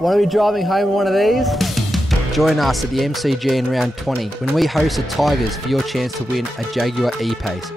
Want to be driving home in one of these? Join us at the MCG in round 20 when we host the Tigers for your chance to win a Jaguar E-Pace.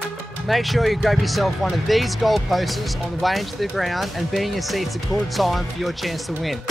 Make sure you grab yourself one of these goal posters on the way into the ground and be in your seats at quarter time for your chance to win.